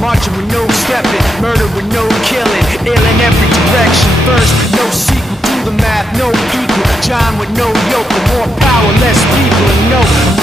marching with no stepping, murder with no killing, ill in every direction. First, no sequel, do the math, no equal. John with no yoke, more power, less people. And no,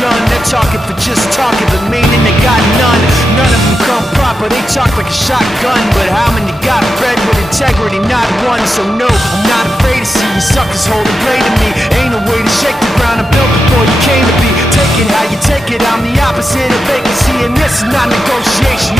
done. They're talking for just talking, but meaning they got none. None of them come proper, they talk like a shotgun. But how many got bred with integrity? Not one, so no, I'm not afraid to see you suckers hold a blade to me. Ain't no way to shake the ground I built before you came to be. Take it how you take it, I'm the opposite of vacancy, and this is not negotiation.